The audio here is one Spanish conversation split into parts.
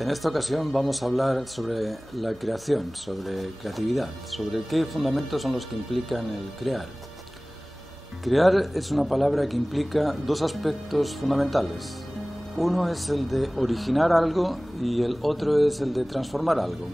En esta ocasión vamos a hablar sobre la creación, sobre creatividad, sobre qué fundamentos son los que implican el crear. Crear es una palabra que implica dos aspectos fundamentales. Uno es el de originar algo y el otro es el de transformar algo.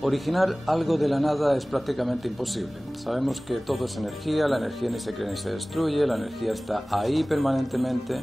Originar algo de la nada es prácticamente imposible. Sabemos que todo es energía, la energía ni se crea ni se destruye, la energía está ahí permanentemente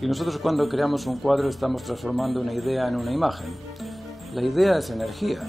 y nosotros cuando creamos un cuadro estamos transformando una idea en una imagen. La idea es energía,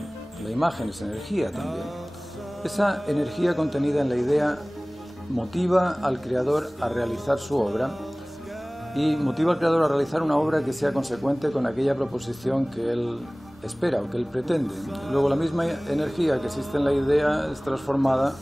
la imagen es energía también. Esa energía contenida en la idea motiva al creador a realizar su obra y motiva al creador a realizar una obra que sea consecuente con aquella proposición que él espera o que él pretende. Luego la misma energía que existe en la idea es transformada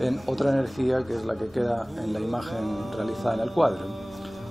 en otra energía que es la que queda en la imagen realizada en el cuadro.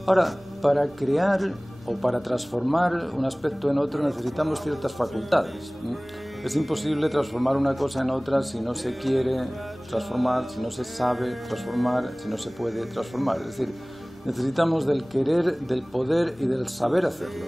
Ahora, para crear o para transformar un aspecto en otro necesitamos ciertas facultades. Es imposible transformar una cosa en otra si no se quiere transformar, si no se sabe transformar, si no se puede transformar. Es decir, necesitamos del querer, del poder y del saber hacerlo.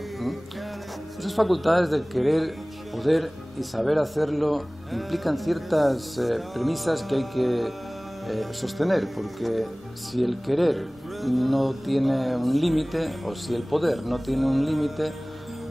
Esas facultades del querer, poder y saber hacerlo implican ciertas eh, premisas que hay que eh, sostener, porque si el querer no tiene un límite, o si el poder no tiene un límite,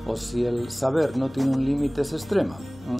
o si el saber no tiene un límite, es extrema.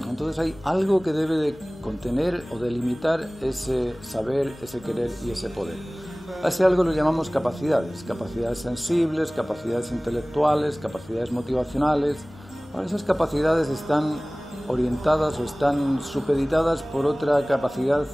Entonces hay algo que debe de contener o delimitar ese saber, ese querer y ese poder. A ese algo lo llamamos capacidades, capacidades sensibles, capacidades intelectuales, capacidades motivacionales. Ahora, esas capacidades están orientadas o están supeditadas por otra capacidad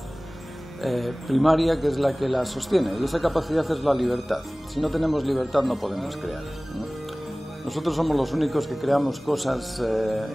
eh, primaria que es la que la sostiene y esa capacidad es la libertad. Si no tenemos libertad no podemos crear. Nosotros somos los únicos que creamos cosas eh,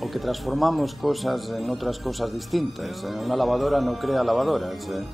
o que transformamos cosas en otras cosas distintas. Una lavadora no crea lavadoras. Eh.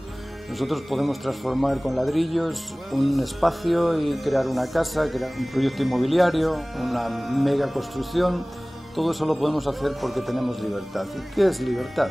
Nosotros podemos transformar con ladrillos un espacio y crear una casa, crear un proyecto inmobiliario, una mega construcción. Todo eso lo podemos hacer porque tenemos libertad. ¿Y qué es libertad?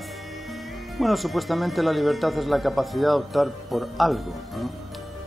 Bueno, supuestamente la libertad es la capacidad de optar por algo,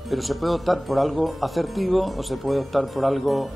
pero se puede optar por algo asertivo o se puede optar por algo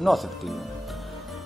no asertivo.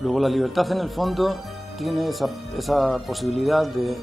Luego la libertad en el fondo tiene esa, posibilidad de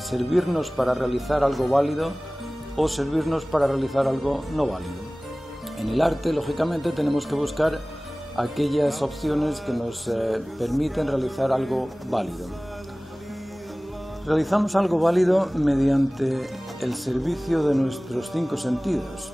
servirnos para realizar algo válido o servirnos para realizar algo no válido. En el arte, lógicamente, tenemos que buscar aquellas opciones que nos eh, permiten realizar algo válido. Realizamos algo válido mediante el servicio de nuestros cinco sentidos.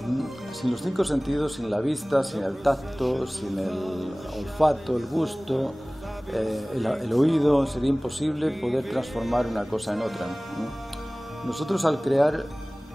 Sin los cinco sentidos, sin la vista, sin el tacto, sin el olfato, el gusto, eh, el, oído, sería imposible poder transformar una cosa en otra. Nosotros al crear,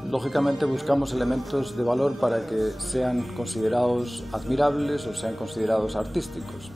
lógicamente buscamos elementos de valor para que sean considerados admirables o sean considerados artísticos.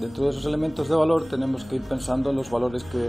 Dentro de esos elementos de valor tenemos que ir pensando en los valores que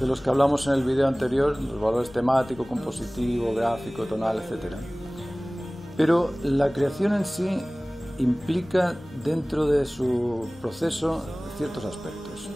de los que hablamos en el vídeo anterior, los valores temático, compositivo, gráfico, tonal, etc. Pero la creación en sí implica dentro de su proceso ciertos aspectos.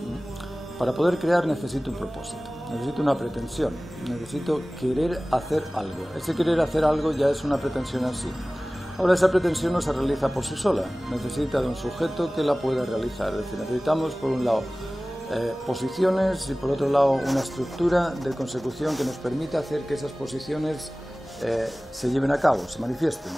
Para poder crear necesito un propósito, necesito una pretensión, necesito querer hacer algo. Ese querer hacer algo ya es una pretensión en sí. Ahora esa pretensión no se realiza por sí sola, necesita de un sujeto que la pueda realizar. Es decir, necesitamos por un lado eh, posiciones y por otro lado una estructura de consecución que nos permita hacer que esas posiciones eh, se lleven a cabo, se manifiesten.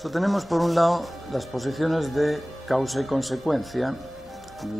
So, tenemos por un lado las posiciones de causa y consecuencia,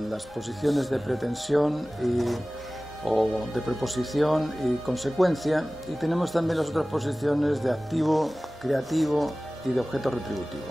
las posiciones de pretensión y, o de preposición y consecuencia, y tenemos también las otras posiciones de activo, creativo y de objeto retributivo.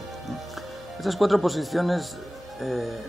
Estas cuatro posiciones eh,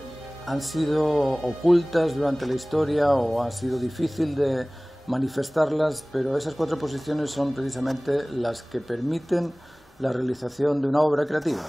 han sido ocultas durante la historia o ha sido difícil de manifestarlas, pero esas cuatro posiciones son precisamente las que permiten la realización de una obra creativa.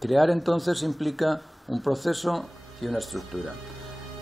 Crear entonces implica un proceso y una estructura.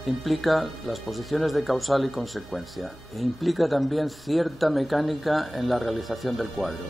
Implica las posiciones de causal y consecuencia e implica también cierta mecánica en la realización del cuadro.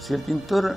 Si el pintor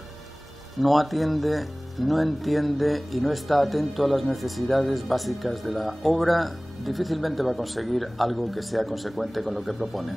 no atiende, no entiende y no está atento a las necesidades básicas de la obra, difícilmente va a conseguir algo que sea consecuente con lo que propone.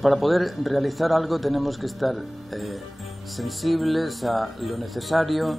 para poder realizar algo tenemos que estar eh, sensibles a lo necesario,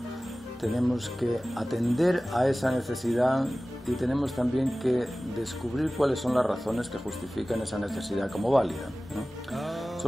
tenemos que atender a esa necesidad y tenemos también que descubrir cuáles son las razones que justifican esa necesidad como válida.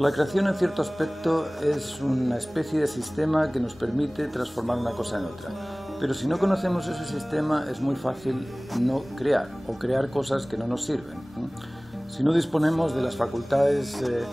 La creación en cierto aspecto es una especie de sistema que nos permite transformar una cosa en otra. Pero si no conocemos ese sistema es muy fácil no crear o crear cosas que no nos sirven. Si no disponemos de las facultades eh,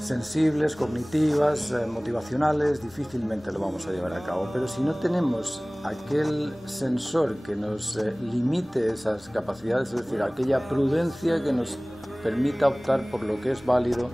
sensibles, cognitivas, eh, motivacionales, difícilmente lo vamos a llevar a cabo. Pero si no tenemos aquel sensor que nos eh, limite esas capacidades, es decir, aquella prudencia que nos permita optar por lo que es válido,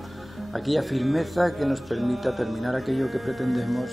aquella firmeza que nos permita terminar aquello que pretendemos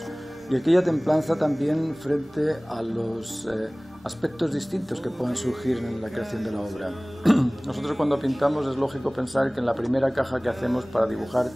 y aquella templanza también frente a los eh, aspectos distintos que pueden surgir en la creación de la obra. Nosotros cuando pintamos es lógico pensar que en la primera caja que hacemos para dibujar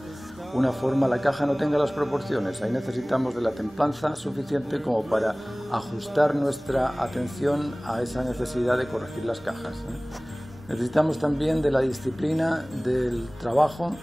una forma la caja no tenga las proporciones. Ahí necesitamos de la templanza suficiente como para ajustar nuestra atención a esa necesidad de corregir las cajas. ¿eh? Necesitamos también de la disciplina del trabajo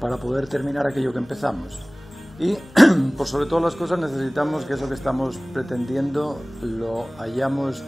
para poder terminar aquello que empezamos. Y por sobre todas las cosas necesitamos que eso que estamos pretendiendo lo hayamos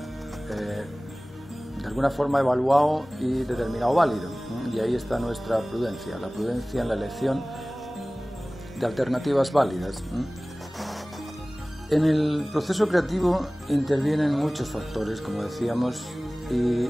eh, de alguna forma evaluado y determinado válido. Y ahí está nuestra prudencia, la prudencia en la elección de alternativas válidas. En el proceso creativo intervienen muchos factores, como decíamos, y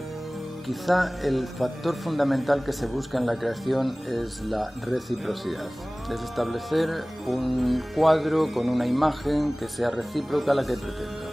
quizá el factor fundamental que se busca en la creación es la reciprocidad. Es establecer un cuadro con una imagen que sea recíproca a la que pretendo.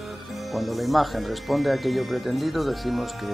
Cuando la imagen responde a aquello pretendido, decimos que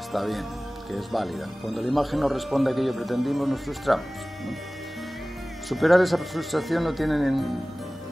está bien, que es válida. Cuando la imagen no responde a aquello pretendimos, nos frustramos. Superar esa frustración no tiene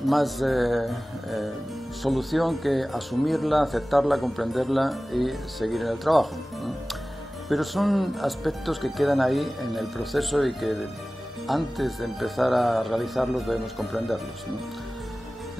más eh, eh, solución que asumirla, aceptarla, comprenderla y seguir en el trabajo. Pero son aspectos que quedan ahí en el proceso y que antes de empezar a realizarlos debemos comprenderlos.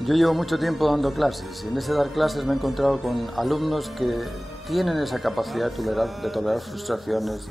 Yo llevo mucho tiempo dando clases y en ese dar clases me he encontrado con alumnos que tienen esa capacidad de tolerar, de tolerar frustraciones,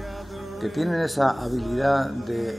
que tienen esa habilidad de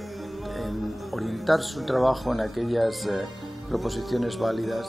orientar su trabajo en aquellas eh, proposiciones válidas,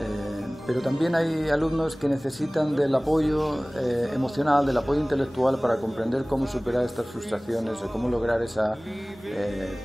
eh, pero también hay alumnos que necesitan del apoyo eh, emocional, del apoyo intelectual para comprender cómo superar estas frustraciones o cómo lograr esa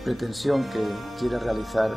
pretensión que quiere realizar.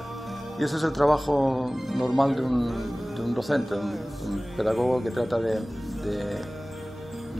Y ese es el trabajo normal de un, docente, un, pedagogo que trata de,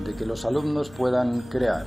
de, que los alumnos puedan crear.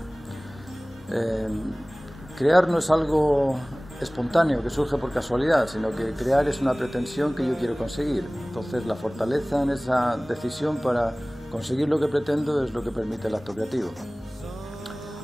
crear no es algo espontáneo que surge por casualidad, sino que crear es una pretensión que yo quiero conseguir. Entonces la fortaleza en esa decisión para conseguir lo que pretendo es lo que permite el acto creativo.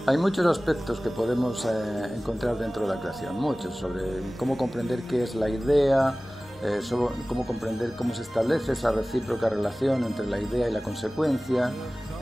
Hay muchos aspectos que podemos eh, encontrar dentro de la creación, muchos, sobre cómo comprender qué es la idea, eh, cómo comprender cómo se establece esa recíproca relación entre la idea y la consecuencia,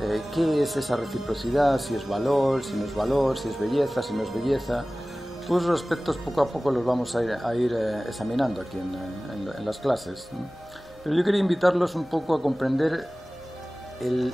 eh, qué es esa reciprocidad, si es valor, si no es valor, si es belleza, si no es belleza. Todos los aspectos poco a poco los vamos a ir, eh, examinando aquí en, las clases. Pero yo quería invitarlos un poco a comprender el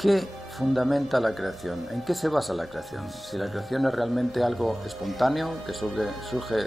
qué fundamenta la creación, en qué se basa la creación. Si la creación es realmente algo espontáneo, que surge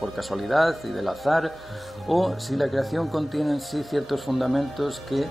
por casualidad y del azar, o si la creación contiene en sí ciertos fundamentos que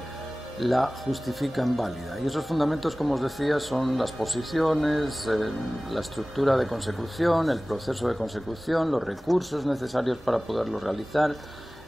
la justifican válida. Y esos fundamentos, como os decía, son las posiciones, eh, la estructura de consecución, el proceso de consecución, los recursos necesarios para poderlo realizar,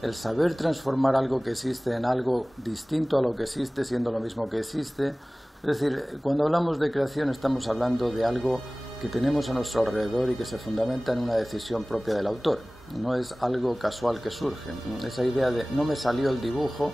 el saber transformar algo que existe en algo distinto a lo que existe, siendo lo mismo que existe. Es decir, cuando hablamos de creación estamos hablando de algo que tenemos a nuestro alrededor y que se fundamenta en una decisión propia del autor. No es algo casual que surge. Esa idea de no me salió el dibujo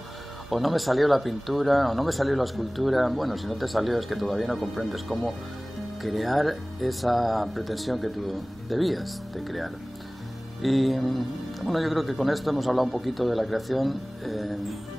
o no me salió la pintura, o no me salió la escultura. Bueno, si no te salió es que todavía no comprendes cómo crear esa pretensión que tú debías de crear. Y bueno, yo creo que con esto hemos hablado un poquito de la creación. Eh,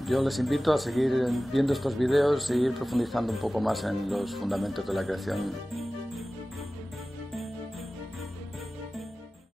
yo les invito a seguir viendo estos vídeos y ir profundizando un poco más en los fundamentos de la creación.